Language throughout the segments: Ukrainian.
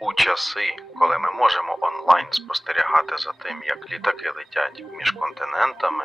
У часи, коли ми можемо онлайн спостерігати за тим, як літаки летять між континентами,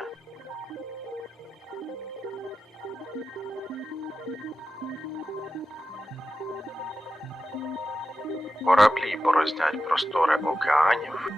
кораблі борознять простори океанів,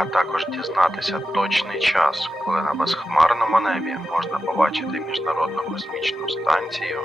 а також дізнатися точний час, коли на безхмарному небі можна побачити міжнародну космічну станцію.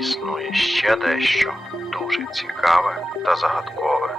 Існує ще дещо дуже цікаве та загадкове.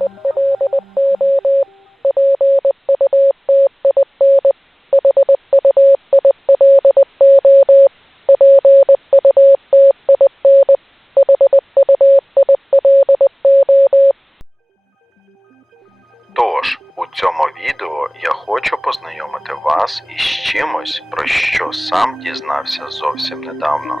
Вас із чимось, про що сам дізнався зовсім недавно.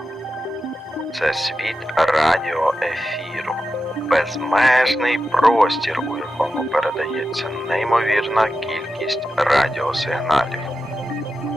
Це світ радіоефіру, безмежний простір, у якому передається неймовірна кількість радіосигналів.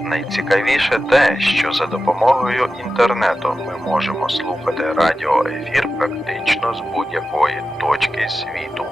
Найцікавіше те, що за допомогою інтернету ми можемо слухати радіоефір практично з будь-якої точки світу.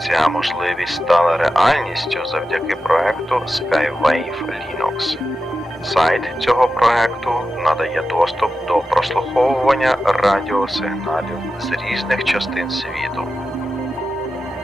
Ця можливість стала реальністю завдяки проекту Skywave Linux. Сайт цього проекту надає доступ до прослуховування радіосигналів з різних частин світу.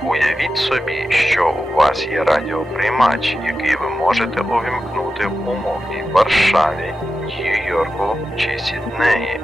Уявіть собі, що у вас є радіоприймач, який ви можете увімкнути в умовній Варшаві, Нью-Йорку чи Сіднеї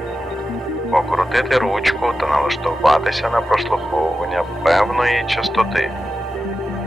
покрутити ручку та налаштуватися на прослуховування певної частоти.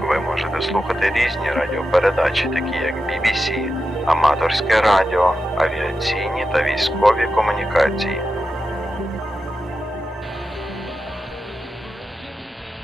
Ви можете слухати різні радіопередачі, такі як BBC, аматорське радіо, авіаційні та військові комунікації.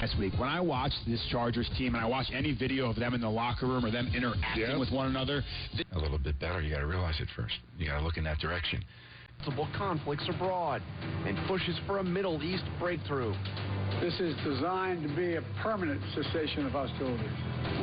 last week. When I watch this Chargers team and I watch any video of them in the locker room or them interacting Yeah. with one another, a little bit better, you got to realize it first. You got to look in that direction. Possible conflicts abroad and pushes for a Middle East breakthrough. This is designed to be a permanent cessation of hostilities.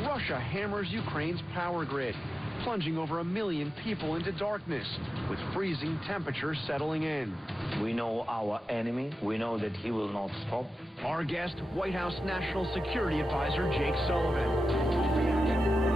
Russia hammers Ukraine's power grid, plunging over a million people into darkness, with freezing temperatures settling in. We know our enemy. We know that he will not stop. Our guest, White House National Security Advisor Jake Sullivan.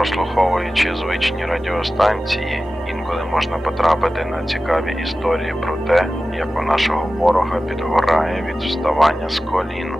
Прослуховуючи звичні радіостанції, інколи можна потрапити на цікаві історії про те, як у нашого ворога підгорає від вставання з колін.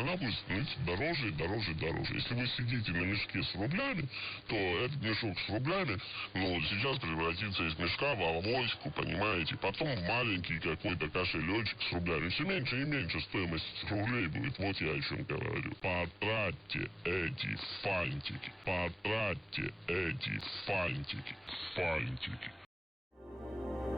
Она будет становиться дороже и дороже и дороже. Если вы сидите на мешке с рублями, то этот мешок с рублями, ну, сейчас превратится из мешка в авоську, понимаете, потом в маленький какой-то кошелечек с рублями. Все меньше и меньше стоимость рублей будет. Вот я о чем говорю. Потратьте эти фантики, потратьте эти фантики, фантики.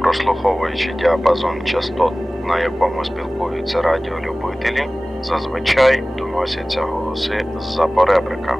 Прослуховуючи діапазон частот, на якому спілкуються радіолюбителі, зазвичай доносяться голоси з-за поребрика.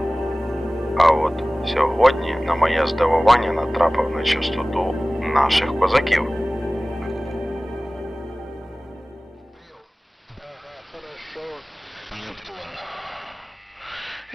А от сьогодні, на моє здивування, натрапив на частоту наших козаків.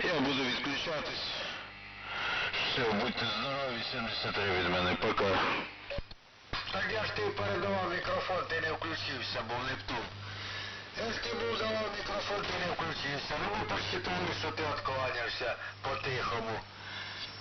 Я буду відключатись. Все, будьте здорові, 73 від мене, пока. Так я ж ти передавав мікрофон, ти не включився, був Нептун. Я ж ти був давав мікрофон, ти не включився. Ну ми посчитали, що ти відкланявся по-тихому.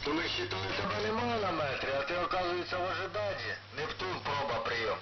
То ми считали, тебе немає на метрі, а ти, оказується, в ожиданні. Нептун, проба, прийом.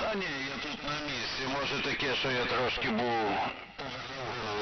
Та ні, я тут на місці. Може таке, що я трошки був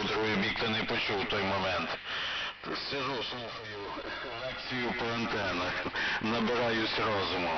другий бік та не почув той момент. Сижу, слухаю лекцію по антенах, набираюсь розуму.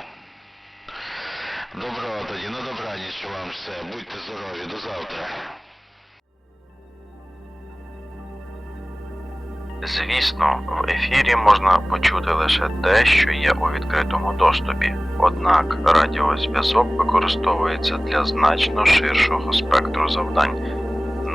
Доброго тоді, на добраніч вам все. Будьте здорові, до завтра. Звісно, в ефірі можна почути лише те, що є у відкритому доступі. Однак радіозв'язок використовується для значно ширшого спектру завдань,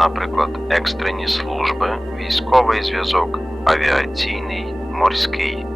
наприклад, екстрені служби, військовий зв'язок, авіаційний, морський.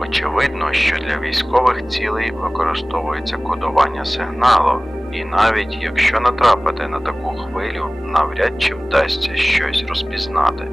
Очевидно, що для військових цілей використовується кодування сигналу, і навіть якщо натрапити на таку хвилю, навряд чи вдасться щось розпізнати.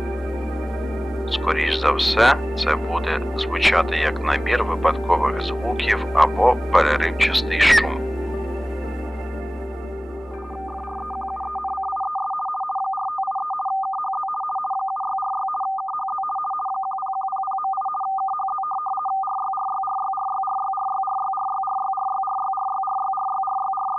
Скоріш за все, це буде звучати як набір випадкових звуків або переривчастий шум.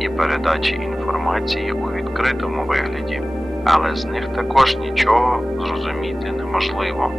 І передачі інформації у відкритому вигляді, але з них також нічого зрозуміти неможливо.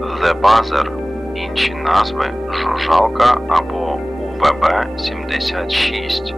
The Buzzer – інші назви Жужжалка або УВБ-76.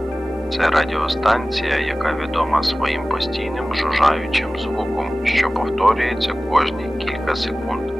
Це радіостанція, яка відома своїм постійним жужжаючим звуком, що повторюється кожні кілька секунд.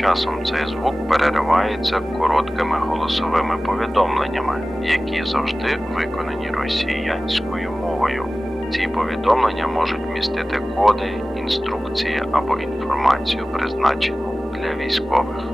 Часом цей звук переривається короткими голосовими повідомленнями, які завжди виконані росіянською мовою. Ці повідомлення можуть містити коди, інструкції або інформацію, призначену для військових.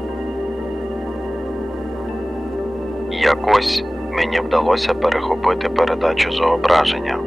Якось мені вдалося перехопити передачу зображення.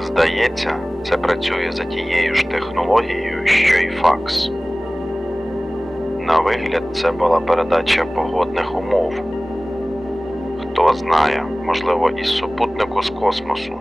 Здається, це працює за тією ж технологією, що й факс. На вигляд, це була передача погодних умов. Хто знає, можливо, із супутнику з космосу.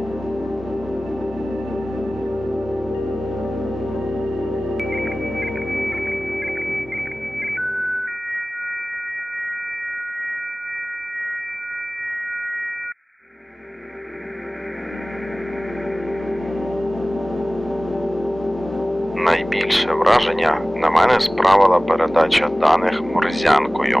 Найбільше враження на мене справила передача даних морзянкою.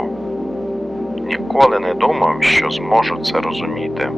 Ніколи не думав, що зможу це розуміти.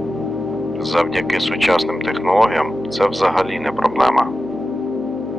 Завдяки сучасним технологіям це взагалі не проблема.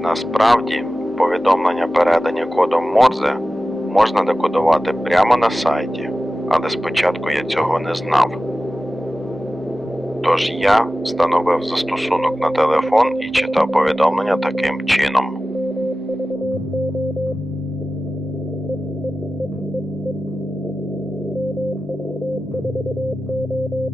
Насправді, повідомлення, передані кодом Морзе, можна декодувати прямо на сайті, але спочатку я цього не знав. Тож я встановив застосунок на телефон і читав повідомлення таким чином.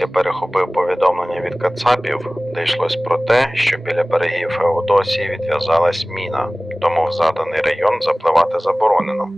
Я перехопив повідомлення від кацапів, де йшлось про те, що біля берегів Феодосії відв'язалась міна, тому в заданий район запливати заборонено.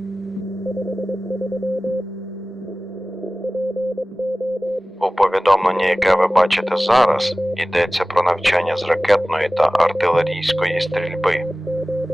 У повідомленні, яке ви бачите зараз, йдеться про навчання з ракетної та артилерійської стрільби,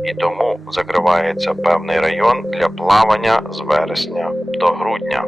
і тому закривається певний район для плавання з вересня до грудня.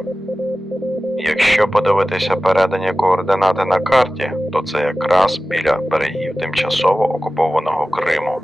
Якщо подивитися передані координати на карті, то це якраз біля берегів тимчасово окупованого Криму.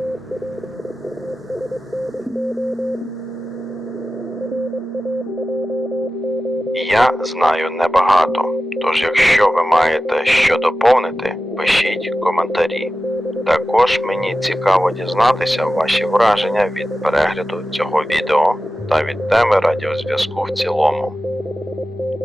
Я знаю небагато, тож якщо ви маєте що доповнити, пишіть коментарі. Також мені цікаво дізнатися ваші враження від перегляду цього відео та від теми радіозв'язку в цілому.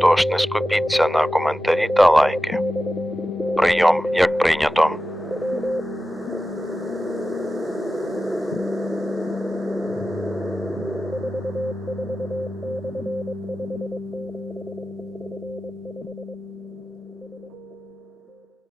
Тож не скупіться на коментарі та лайки. Прийом, як прийнято.